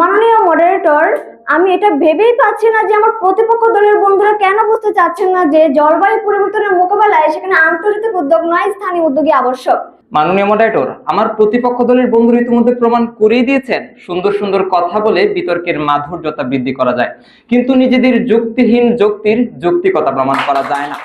মাননীয় মডারেটর আমি এটা ভেবেই পাচ্ছি না যে আমার প্রতিপক্ষ দলের বন্ধুরা কেন বুঝতে চাচ্ছেন না যে জলবায়ু পরিবর্তনের মোকাবেলায় সেখানে আন্তর্জাতিক উদ্যোগ নয়, স্থানীয় উদ্যোগই আবশ্যক। মাননীয় মডারেটর আমার প্রতিপক্ষ দলের বন্ধুরা ইতিমধ্যে প্রমাণ করেই দিয়েছেন, সুন্দর সুন্দর কথা বলে বিতর্কের মাধুর্যতা বৃদ্ধি করা যায়। কিন্তু নিজেদের যুক্তিহীন যুক্তির যৌক্তিকতা প্রমাণ করা যায় না।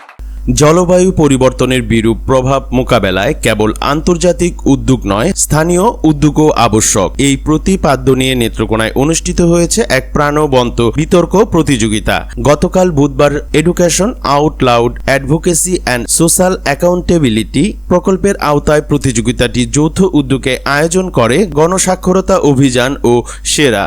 জলবায়ু পরিবর্তনের বিরূপ প্রভাব মোকাবেলায় কেবল আন্তর্জাতিক উদ্যোগ নয়, স্থানীয় উদ্যোগও আবশ্যক। এই প্রতিপাদ্য নিয়ে নেত্রকোনায় অনুষ্ঠিত হয়েছে এক প্রাণবন্ত বিতর্ক প্রতিযোগিতা। গতকাল বুধবার education out loud advocacy and social accountability প্রকল্পের আওতায় প্রতিযোগিতাটি যৌথ উদ্যোগে আয়োজন করে গণস্বাক্ষরতা অভিযান ও সেরা।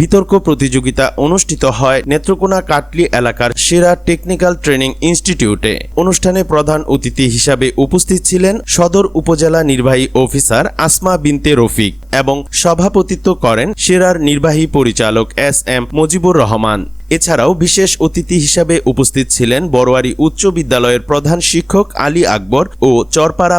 বিতর্ক প্রতিযোগিতা অনুষ্ঠিত হয় নেত্রকোনা কাটলি এলাকার সেরা টেকনিক্যাল ট্রেনিং ইনস্টিটিউটে। অনুষ্ঠানে প্রধান অতিথি হিসাবে উপস্থিত ছিলেন সদর উপজেলা নির্বাহী অফিসার আসমা বিনতে রফিক এবং সভাপতিত্ব করেন সেরার নির্বাহী পরিচালক এস এম মুজিবুর রহমান। এছাড়াও বিশেষ অতিথি হিসাবে উপস্থিত ছিলেন বড়োয়ারি উচ্চ বিদ্যালয়ের প্রধান শিক্ষক আলী আকবর ও চরপাড়া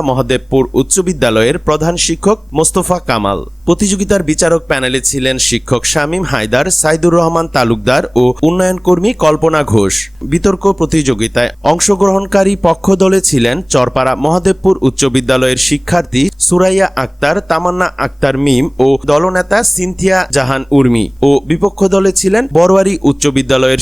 মহাদেবপুর উচ্চ বিদ্যালয়ের প্রধান শিক্ষক মোস্তফা কামাল। প্রতিযোগিতার বিচারক প্যানেলে ছিলেন শিক্ষক শামীম হায়দার, সাইদুর রহমান তালুকদার ও উন্নয়ন কর্মী কল্পনা ঘোষ। বিতর্ক প্রতিযোগিতায় অংশগ্রহণকারী পক্ষ দলে ছিলেন চরপাড়া মহাদেবপুর উচ্চ বিদ্যালয়ের শিক্ষার্থী সুরাইয়া আক্তার, তামান্না আক্তার মিম ও দলনেতা সিনথিয়া জাহান উর্মি ও বিপক্ষ দলে ছিলেন বড়োয়ারি উচ্চ বিদ্যালয়ের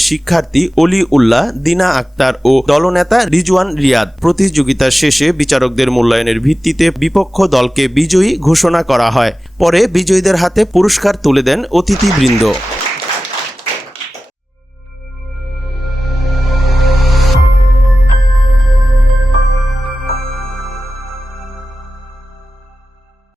শিক্ষার্থী অলি উল্লাহ, দিনা আক্তার ও দলনেতা রিজওয়ান রিয়াদ। প্রতিযোগিতা শেষে বিচারকদের মূল্যায়নের ভিত্তিতে বিপক্ষ দলকে বিজয়ী ঘোষণা করা হয়। পরে বিজয়ীদের হাতে পুরস্কার তুলে দেন অতিথিবৃন্দ।